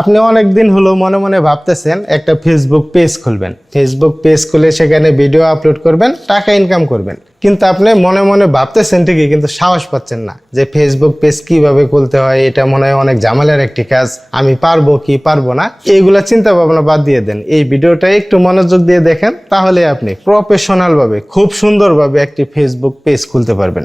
আপনি অনেক দিন হলো মনে মনে ভাবতেছেন একটা ফেসবুক পেজ খুলবেন। ফেসবুক পেজ খুলে সেখানে ভিডিও আপলোড করবেন, টাকা ইনকাম করবেন। কিন্তু আপনি মনে মনে ভাবতেছেন ঠিকই, কিন্তু সাহস পাচ্ছেন না যে ফেসবুক পেজ কীভাবে খুলতে হয়, এটা মনে হয় অনেক ঝামেলার একটি কাজ, আমি পারব কি পারব না? এইগুলা চিন্তা ভাবনা বাদ দিয়ে দেন। এই ভিডিওটা একটু মনোযোগ দিয়ে দেখেন, তাহলে আপনি প্রফেশনাল ভাবে, খুব সুন্দরভাবে একটি ফেসবুক পেজ খুলতে পারবেন।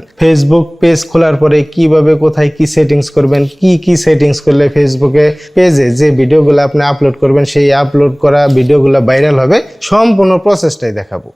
ফেসবুক পেজ খোলার পরে কীভাবে কোথায় কি সেটিংস করবেন, কি কি সেটিংস করলে ফেসবুকে পেজে যে ভিডিওগুলো আপনি আপলোড করবেন, সেই আপলোড করা ভিডিওগুলো ভাইরাল হবে, সম্পূর্ণ প্রসেসটাই দেখাবো।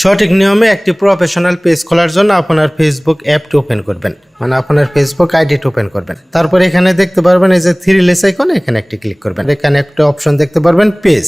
সঠিক নিয়মে একটি প্রফেশনাল পেজ খোলার জন্য আপনার ফেসবুক অ্যাপটি ওপেন করবেন। মানে আপনার ফেসবুক আইডিটি ওপেন করবেন। তারপর এখানে দেখতে পারবেন এই যে থ্রি লেস আইকন এখানে একটি ক্লিক করবেন। এখানে একটা অপশন দেখতে পারবেন পেজ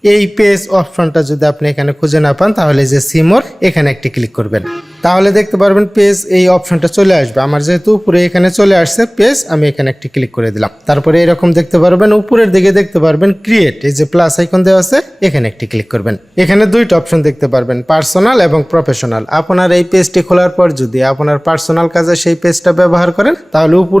এই পেজ অপশনটা যদি আপনি এখানে খুঁজে না পান, তাহলে যে সিমোর এখানে একটি ক্লিক করবেন। তাহলে দেখতে পারবেন পেজ এই অপশনটা চলে আসবে। আমার যেহেতু উপরে এখানে চলে আসছে পেজ, আমি এখানে একটি ক্লিক করে দিলাম। তারপরে এরকম দেখতে পারবেন, উপরের দিকে দেখতে পারবেন ক্রিয়েট এই যে প্লাস আইকন দেওয়া আছে, এখানে একটি ক্লিক করবেন। এখানে দুইটা অপশন দেখতে পারবেন পার্সোনাল এবং প্রফেশনাল আপনার এই পেজটি খোলার পর যদি আপনার পার্সোনাল কাজে সেই পেজটা ব্যবহার করেন, তাহলে উপর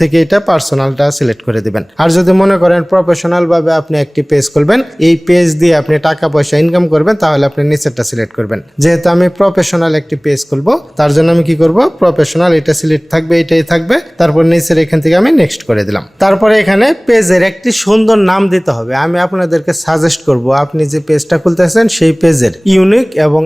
থেকে এটা পার্সোনালটা সিলেক্ট করে দিবেন। আর যদি মনে করেন প্রফেশনাল ভাবে আপনি একটি পেজ খুলবেন, এই পেজ দিয়ে আপনি টাকা পয়সা ইনকাম করবেন, তাহলে আপনি নিচেরটা সিলেক্ট করবেন। যেহেতু আমি প্রফেশনাল একটি পেজ খুলবো তার জন্য আমি কি করব? প্রফেশনাল এটা সিলেক্ট থাকবে, এটাই থাকবে। তারপর নিচের এখান থেকে আমি নেক্সট করে দিলাম। তারপরে এখানে পেজের একটি সুন্দর নাম দিতে হবে। আমি আপনাদেরকে সাজেস্ট করব, আপনি যে পেজটা খুলতেছেন, সেই পেজের ইউনিক এবং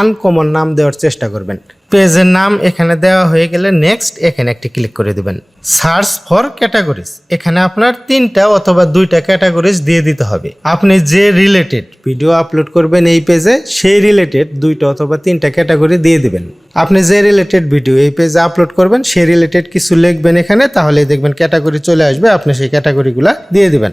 আনকমন নাম দেওয়ার চেষ্টা করবেন। পেজের নাম এখানে দেওয়া হয়ে গেলে নেক্সট এখানে একটি ক্লিক করে দিবেন। Search for categories. এখানে আপনার তিনটা অথবা দুইটা ক্যাটাগরিজ দিয়ে দিতে হবে। আপনি যে রিলেটেড ভিডিও আপলোড করবেন এই পেজে সেই রিলেটেড দুইটা অথবা তিনটা ক্যাটাগরি দিয়ে দিবেন। আপনি যে রিলেটেড ভিডিও এই পেজে আপলোড করবেন, সেই রিলেটেড কিছু লিখবেন এখানে তাহলে দেখবেন ক্যাটাগরি চলে আসবে, আপনি সেই ক্যাটাগরিগুলো দিয়ে দিবেন।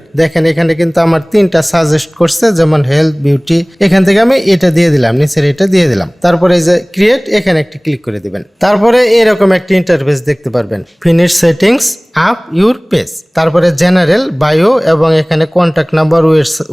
দেখেন, এখানে কিন্তু আমার তিনটা সাজেস্ট করছে, যেমন হেলথ বিউটি এখান থেকে আমি এটা দিয়ে দিলাম, নিচের এটা দিয়ে দিলাম। তারপরে এই যে ক্রিয়েট এখানে একটি ক্লিক করে দিবেন। তারপরে এরকম একটি ইন্টারফেস দেখতে পারবেন। Finish settings up your page তারপরে জেনারেল বায়ো এবং এখানে কন্ট্যাক্ট নাম্বার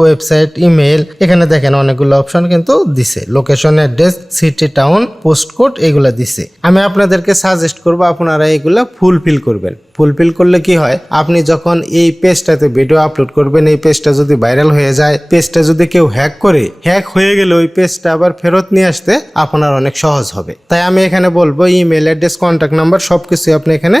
ওয়েবসাইট ইমেল এখানে দেখেন অনেকগুলো অপশন কিন্তু দিছে। Location address city town post code এগুলো দিছে। আমি আপনাদেরকে সাজেস্ট করব আপনারা এগুলো ফুলফিল করবেন। ফুলফিল করলে কি হয়? আপনি যখন এই পেজটাতে ভিডিও আপলোড করবেন, এই পেজটা যদি ভাইরাল হয়ে যায় পেজটা যদি কেউ হ্যাক করে হ্যাক হয়ে গেলে ওই পেজটা আবার ফেরত নিয়ে আসতে আপনার অনেক সহজ হবে। তাই আমি এখানে বলব ইমেল অ্যাড্রেস কন্ট্যাক্ট নাম্বার সবকিছু আপনি এখানে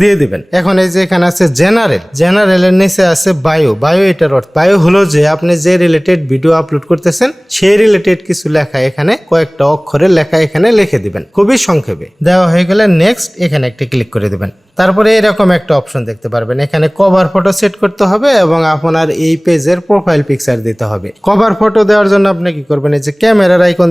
দিয়ে দিবেন। এখন এই যে এখানে আছে জেনারেল। জেনারেলের নিচে আছে বায়ো। বায়ো এটার অর্থ বায়ো হলো যে আপনি যে রিলেটেড ভিডিও আপলোড করতেছেন, সেই রিলেটেড কিছু লেখা এখানে, কয়েকটা অক্ষরে লেখা এখানে লিখে দিবেন। খুবই সংক্ষেপে। দেওয়া হয়ে গেলে নেক্সট এখানে একটা ক্লিক করে দিবেন। তারপরে এরকম একটা অপশন দেখতে পারবেন। এখানে কভার ফটো সেট করতে হবে এবং আপনার এই পেজের প্রোফাইল পিকচার দিতে হবে। কভার ফটো দেওয়ার জন্য আপনি কি করবেন? এই যে ক্যামেরার আইকন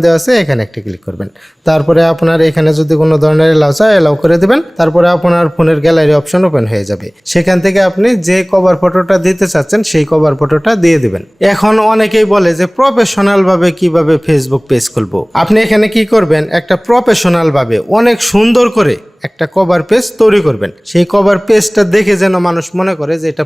দেওয়া আছে, এখানে একটা ক্লিক করবেন। তারপরে আপনার এখানে যদি কোনো ধরনের এলাও চায় এলাও করে দেবেন। তারপরে আপনার ফোনের গ্যালারি অপশন ওপেন হয়ে যাবে। সেখান থেকে আপনি যে কভার ফটোটা দিতে চাচ্ছেন, সেই কভার ফটোটা দিয়ে দিবেন। এখন অনেকেই বলে যে প্রফেশনাল ভাবে কীভাবে ফেসবুক পেজ খুলবো? আপনি এখানে কি করবেন? একটা প্রফেশনাল ভাবে অনেক সুন্দর করে একটা কভার পেজ তৈরি করবেন। সেই কভার পেজটা দেখে যেন মানুষ মনে করে যে এটা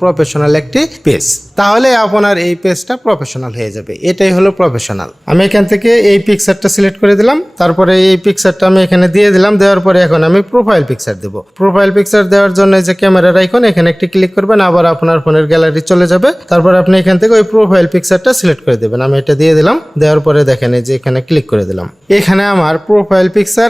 প্রফেশনাল একটি পেজ তাহলে আপনার এই পেজটা প্রফেশনাল হয়ে যাবে। এটাই হলো প্রফেশনাল আমি এখান থেকে এই পিকচারটা সিলেক্ট করে দিলাম। তারপরে এই পিকচারটা আমি এখানে দিয়ে দিলাম। দেওয়ার পরে এখন আমি প্রোফাইল পিকচার দেবো। প্রোফাইল পিকচার দেওয়ার জন্য যে ক্যামেরার আইকন এখানে একটি ক্লিক করবেন, আবার আপনার ফোনের গ্যালারি চলে যাবে। তারপর আপনি এখান থেকে ওই প্রোফাইল পিকচারটা সিলেক্ট করে দেবেন। আমি এটা দিয়ে দিলাম। দেওয়ার পরে দেখেন এই যে এখানে ক্লিক করে দিলাম। এখানে আমার প্রোফাইল পিকচার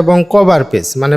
এবং কভার পেজ মানে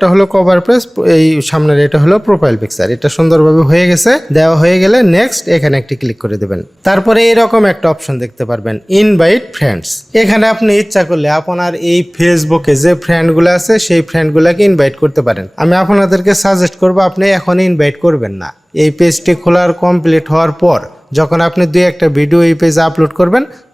পিছনেরটা হলো কভার পেজ এই সামনের এটা হলো প্রোফাইল পিকচার এটা সুন্দরভাবে হয়ে গেছে, দেওয়া হয়ে গেলে নেক্সট এখানে একটি ক্লিক করে দেবেন। তারপরে এরকম একটা অপশন দেখতে পারবেন ইনভাইট ফ্রেন্ডস এখানে আপনি ইচ্ছা করলে আপনার এই ফেসবুকে যে ফ্রেন্ডগুলো আছে, সেই ফ্রেন্ডগুলোকে ইনভাইট করতে পারেন। আমি আপনাদেরকে সাজেস্ট করব, আপনি এখন ইনভাইট করবেন না। এই পেজটি খোলার কমপ্লিট হওয়ার পর যখন আপনি দুই একটা ভিডিও এই পেজে আপলোড করবেন,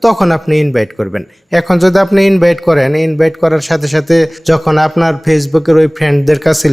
তখন আপনি ইনভাইট করবেন। এখন যদি আপনি ইনভাইট করেন ইনভাইট করার সাথে সাথে যখন আপনার ফেসবুকের ওই ফ্রেন্ডদের কাছে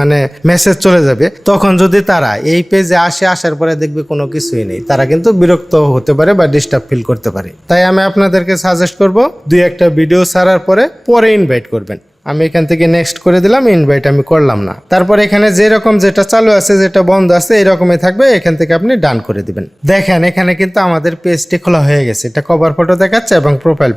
মানে মেসেজ চলে যাবে, তখন যদি তারা এই পেজে আসে, আসার পরে দেখবে কোনো কিছুই নেই। তারা কিন্তু বিরক্ত হতে পারে বা ডিস্টার্ব ফিল করতে পারে। তাই আমি আপনাদেরকে সাজেস্ট করব, দুই একটা ভিডিও ছাড়ার পরে পরে ইনভাইট করবেন। আমি এখান থেকে নেক্সট করে দিলাম ইনভাইট আমি করলাম না। তারপর এখানে যেরকম যেটা চালু আছে, যেটা বন্ধ আছে, এরকমই থাকবে, এখান থেকে আপনি ডান করে দিবেন। দেখেন, এখানে কিন্তু আমাদের পেজটি খোলা হয়ে গেছে। এটা কভার ফটো দেখাচ্ছে এবং প্রোফাইল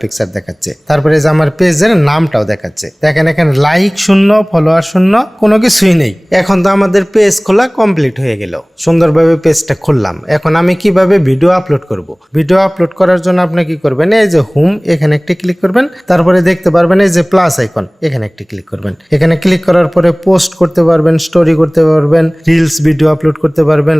পিকচার দেখাচ্ছে। তারপরে যে আমার পেজের নামটাও দেখাচ্ছে। দেখেন, এখানে লাইক শূন্য ফলোয়ার শূন্য, কোনো কিছুই নেই। এখন তো আমাদের পেজ খোলা কমপ্লিট হয়ে গেল। সুন্দরভাবে পেজটা খুললাম। এখন আমি কীভাবে ভিডিও আপলোড করব? ভিডিও আপলোড করার জন্য আপনি কি করবেন? এই যে হোম এখানে একটি ক্লিক করবেন। তারপরে দেখতে পারবেন এই যে প্লাস আইকন এখানে একটি ক্লিক করবেন। এখানে ক্লিক করার পরে পোস্ট করতে পারবেন স্টোরি করতে পারবেন রিলস ভিডিও আপলোড করতে পারবেন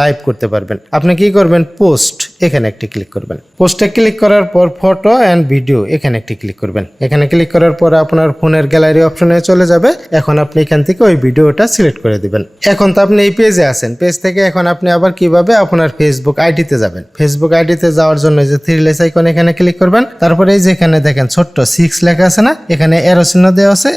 লাইভ করতে পারবেন। আপনি কি করবেন? পোস্ট এখানে একটি ক্লিক করবেন। পোস্টে ক্লিক করার পর ফটো অ্যান্ড ভিডিও এখানে একটি ক্লিক করবেন। এখানে ক্লিক করার পর আপনার ফোনের গ্যালারি অপশনে চলে যাবে। এখন আপনি এখান থেকে ওই ভিডিওটা সিলেক্ট করে দিবেন। এখন তো আপনি এই পেজে আছেন। পেজ থেকে এখন আপনি আবার কীভাবে আপনার ফেসবুক আইডিতে যাবেন? ফেসবুক আইডিতে যাওয়ার জন্য যে থ্রি লেস আইকন এখানে ক্লিক করবেন। তারপরে এই যে এখানে দেখেন ছোট্ট সিক্স লেখা আছে না? এখানে এরো চিহ্ন দেওয়া আছে।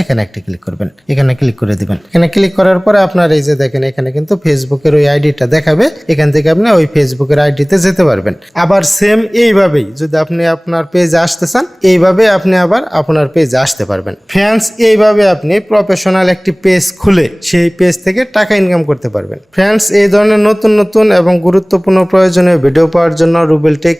এখানে একটি ক্লিক করবেন। এখানে ক্লিক করে দিবেন। এখানে ক্লিক করার পরে আপনার এই যে দেখেন, এখানে কিন্তু ফেসবুকের ওই আইডিটা দেখাবে। এখান থেকে আপনি ওই ফেসবুকের আইডিতে যেতে পারবেন। আবার সেম এইভাবেই যদি আপনি আপনার পেজে আসতে চান, এইভাবে আপনি আবার আপনার পেজে আসতে পারবেন। ফ্রেন্ডস এইভাবে আপনি প্রফেশনাল একটি পেজ খুলে সেই পেজ থেকে টাকা ইনকাম করতে পারবেন। ফ্রেন্ডস এই ধরনের নতুন নতুন এবং গুরুত্বপূর্ণ প্রয়োজনীয় ভিডিও পাওয়ার জন্য রুবেল টেক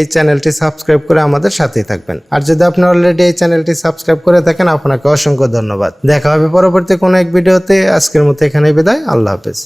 এই চ্যানেলটি সাবস্ক্রাইব করে আমাদের সাথেই থাকবেন। আর যদি আপনি অলরেডি এই চ্যানেলটি সাবস্ক্রাইব করে থাকেন, আপনাকে অসংখ্য ধন্যবাদ। দেখা হবে পরবর্তী কোনো এক ভিডিওতে। আজকের মতো এখানে বিদায়। আল্লাহ হাফেজ।